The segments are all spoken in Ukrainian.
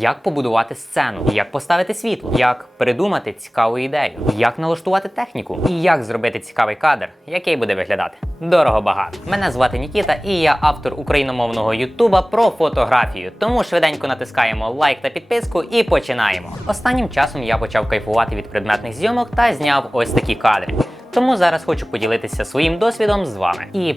як побудувати сцену, як поставити світло, як придумати цікаву ідею, як налаштувати техніку і як зробити цікавий кадр, який буде виглядати дорого багато. Мене звати Нікіта, і я автор україномовного ютуба про фотографію. Тому швиденько натискаємо лайк та підписку і починаємо. Останнім часом я почав кайфувати від предметних зйомок та зняв ось такі кадри. Тому зараз хочу поділитися своїм досвідом з вами. І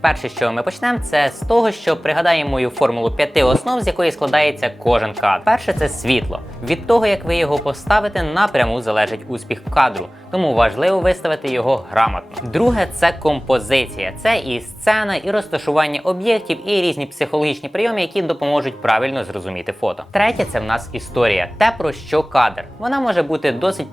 перше, що ми почнемо, це з того, що пригадаємо мою формулу п'яти основ, з якої складається кожен кадр. Перше це світло. Від того, як ви його поставите, напряму залежить успіх кадру. Тому важливо виставити його грамотно. Друге це композиція. Це і сцена, і розташування об'єктів, і різні психологічні прийоми, які допоможуть правильно зрозуміти фото. Третє це в нас історія. Те про що кадр. Вона може бути досить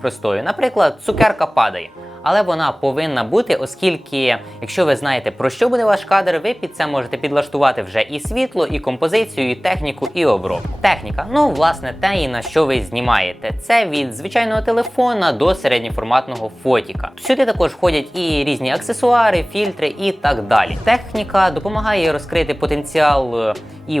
простою. Наприклад, цукерка падає але вона повинна бути, оскільки, якщо ви знаєте про що буде ваш кадр, ви під це можете підлаштувати вже і світло, і композицію, і техніку, і обробку. Техніка, ну власне, те і на що ви знімаєте. Це від звичайного телефона до середньоформатного фотіка. Сюди також входять і різні аксесуари, фільтри і так далі. Техніка допомагає розкрити потенціал е, і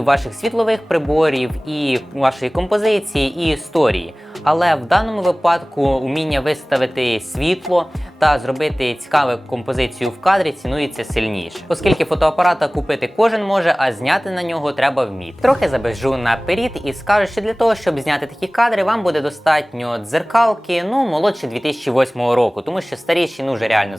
ваших світлових приборів, і вашої композиції, і історії. Але в даному випадку уміння виставити світло та зробити цікаву композицію в кадрі цінується сильніше, оскільки фотоапарата купити кожен може, а зняти на нього треба вміти. Трохи забежу наперед і скажу, що для того, щоб зняти такі кадри, вам буде достатньо дзеркалки, ну молодше 2008 року, тому що старіші ну вже реально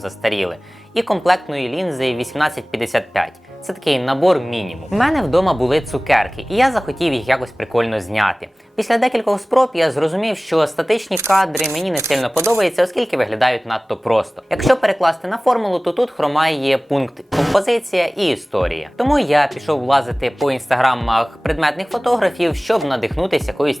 застаріли. І комплектної лінзи 1855. Це такий набор мінімум. У мене вдома були цукерки, і я захотів їх якось прикольно зняти. Після декількох спроб я зрозумів, що статичні кадри мені не сильно подобаються, оскільки виглядають надто просто. Якщо перекласти на формулу, то тут хромає пункт композиція і історія. Тому я пішов лазити по інстаграмах предметних фотографів, щоб надихнутися якоюсь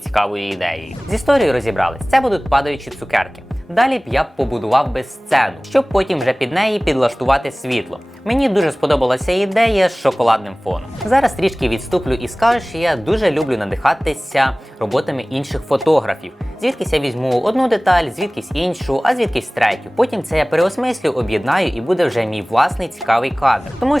цікавою ідеєю. З історією розібрались. Це будуть падаючі цукерки. Далі б я побудував би сцену, щоб потім вже під неї підлаштувати світло. Мені дуже сподобалася ідея з шоколадним фоном. Зараз трішки відступлю і скажу, що я дуже люблю надихатися роботами інших фотографів. Звідкись я візьму одну деталь, звідкись іншу, а звідкись третю. Потім це я переосмислю, об'єднаю і буде вже мій власний цікавий кадр. Тому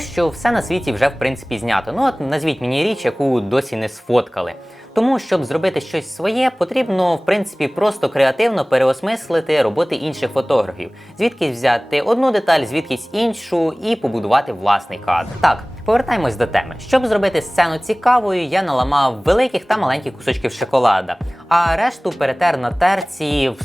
що все на світі вже в принципі знято. Ну от назвіть мені річ, яку досі не сфоткали. Тому, щоб зробити щось своє, потрібно в принципі просто креативно переосмислити роботи інших фотографів, звідкись взяти одну деталь, звідкись іншу, і побудувати власний кадр. Так. Повертаємось до теми. Щоб зробити сцену цікавою, я наламав великих та маленьких кусочків шоколада, а решту перетер на терці в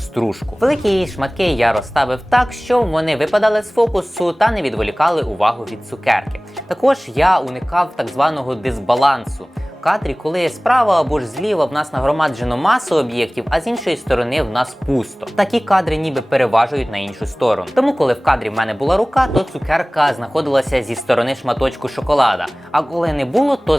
стружку. Великі шматки я розставив так, щоб вони випадали з фокусу та не відволікали увагу від цукерки. Також я уникав так званого дисбалансу кадрі, коли справа або ж зліва в нас нагромаджено масу об'єктів, а з іншої сторони в нас пусто. Такі кадри ніби переважують на іншу сторону. Тому, коли в кадрі в мене була рука, то цукерка знаходилася зі сторони шматочку шоколада. А коли не було, то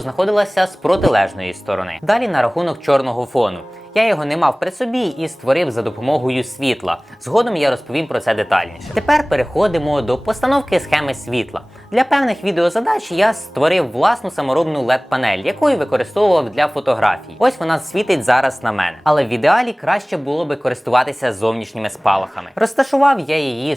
знаходилася з протилежної сторони. Далі на рахунок чорного фону. Я його не мав при собі і створив за допомогою світла. Згодом я розповім про це детальніше. Тепер переходимо до постановки схеми світла. Для певних відеозадач я створив власну саморобну led панель якою використовував для фотографій. Ось вона світить зараз на мене. Але в ідеалі краще було би користуватися зовнішніми спалахами. Розташував я її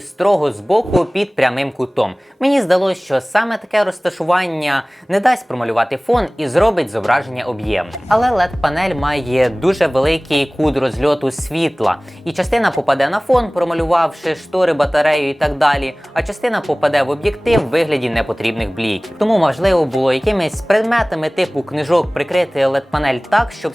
строго збоку під прямим кутом. Мені здалося, що саме таке розташування не дасть промалювати фон і зробить зображення об'ємним. Але led панель має дуже великий великий кут розльоту світла, і частина попаде на фон, промалювавши штори, батарею і так далі. А частина попаде в об'єктив в вигляді непотрібних бліків. Тому важливо було якимись предметами типу книжок прикрити led панель так, щоб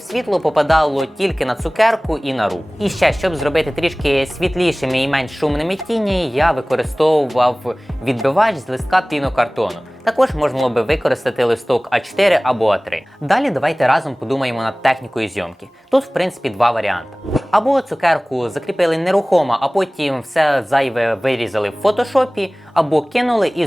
світло попадало тільки на цукерку і на руку. І ще щоб зробити трішки світлішими і менш шумними тіні, я використовував відбивач з листка пінокартону. Також можна би використати листок А4 або А3. Далі давайте разом подумаємо над технікою зйомки. Тут, в принципі, два варіанти. Або цукерку закріпили нерухомо, а потім все зайве вирізали в фотошопі, або кинули і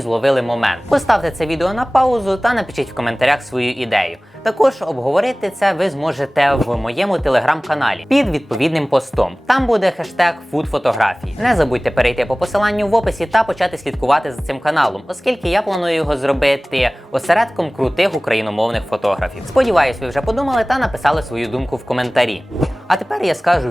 зловили момент. Поставте це відео на паузу та напишіть в коментарях свою ідею. Також обговорити це ви зможете в моєму телеграм-каналі під відповідним постом. Там буде хештег фудфотографії. Не забудьте перейти по посиланню в описі та почати слідкувати за цим каналом, оскільки я планую його зробити осередком крутих україномовних фотографів. Сподіваюсь, ви вже подумали та написали свою думку в коментарі. А тепер я скажу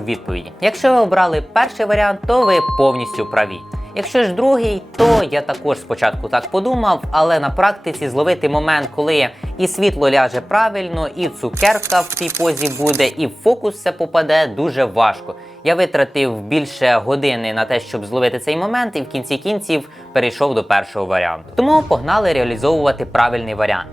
відповіді. Якщо ви обрали перший варіант, то ви повністю праві. Якщо ж другий, то я також спочатку так подумав, але на практиці зловити момент, коли і світло ляже правильно, і цукерка в цій позі буде, і в фокус все попаде дуже важко. Я витратив більше години на те, щоб зловити цей момент, і в кінці кінців перейшов до першого варіанту. Тому погнали реалізовувати правильний варіант.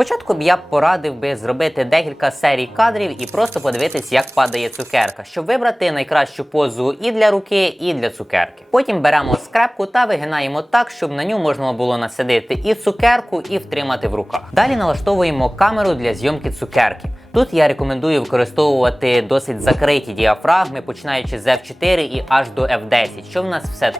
Спочатку б я порадив би зробити декілька серій кадрів і просто подивитись, як падає цукерка, щоб вибрати найкращу позу і для руки, і для цукерки. Потім беремо скрепку та вигинаємо так, щоб на ню можна було насадити і цукерку, і втримати в руках. Далі налаштовуємо камеру для зйомки цукерки. Тут я рекомендую використовувати досить закриті діафрагми, починаючи з F4 і аж до F10, щоб в нас все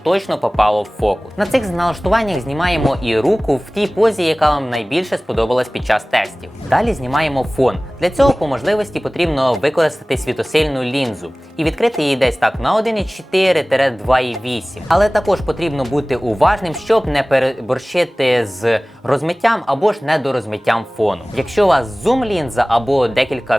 точно попало в фокус. На цих налаштуваннях знімаємо і руку в тій позі, яка вам найбільше сподобалась під час тестів. Далі знімаємо фон. Для цього по можливості потрібно використати світосильну лінзу і відкрити її десь так на 1,4-2,8. Але також потрібно бути уважним, щоб не переборщити з розмиттям або ж недорозмиттям фону. Якщо у вас зум лінза або декілька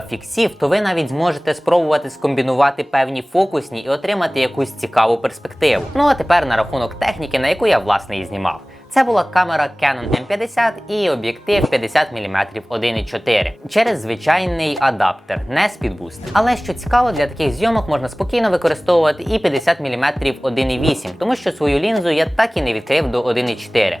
фіксів, то ви навіть зможете спробувати скомбінувати певні фокусні і отримати якусь цікаву перспективу. Ну а тепер на рахунок техніки, на яку я власне і знімав. Це була камера Canon M50 і об'єктив 50 мм 1.4 через звичайний адаптер, не спідбустер. Але що цікаво, для таких зйомок можна спокійно використовувати і 50 мм 1.8, тому що свою лінзу я так і не відкрив до 1.4.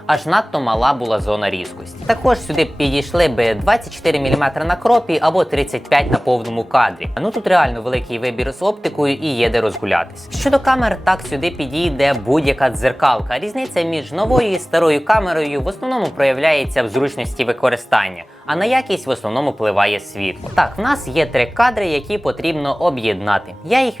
Аж надто мала була зона різкості. Також сюди підійшли би 24 мм на кропі або 35 на повному кадрі. Ну тут реально великий вибір з оптикою і є де розгулятись. Щодо камер, так сюди підійде будь-яка дзеркалка. Різниця між новою і старою камерою в основному проявляється в зручності використання, а на якість в основному впливає світло. Так, в нас є три кадри, які потрібно об'єднати. Я їх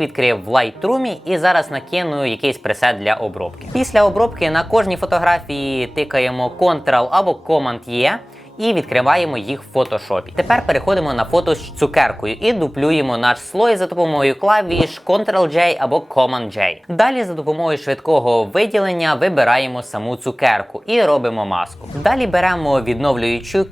відкрив в Lightroom і зараз накину якийсь пресет для обробки. Після обробки на кожній фотографії тикаємо Ctrl або Command-E і відкриваємо їх в фотошопі. Тепер переходимо на фото з цукеркою і дуплюємо наш слой за допомогою клавіш Ctrl-J або Command-J. Далі за допомогою швидкого виділення вибираємо саму цукерку і робимо маску. Далі беремо відновлюючу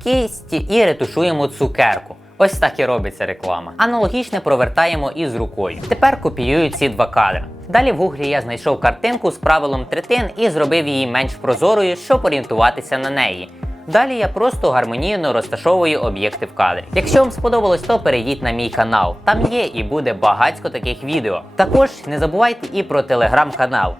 кисть і ретушуємо цукерку. Ось так і робиться реклама. Аналогічне провертаємо і з рукою. Тепер копіюю ці два кадри. Далі в гуглі я знайшов картинку з правилом третин і зробив її менш прозорою, щоб орієнтуватися на неї. Далі я просто гармонійно розташовую об'єкти в кадрі. Якщо вам сподобалось, то перейдіть на мій канал. Там є і буде багатько таких відео. Також не забувайте і про телеграм-канал.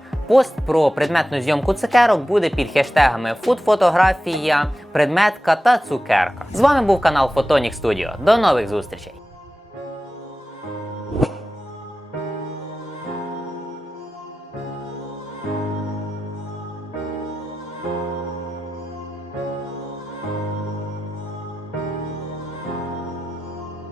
Пост про предметну зйомку цукерок буде під хештегами фудфотографія, предметка та цукерка. З вами був канал Photonic Studio. До нових зустрічей!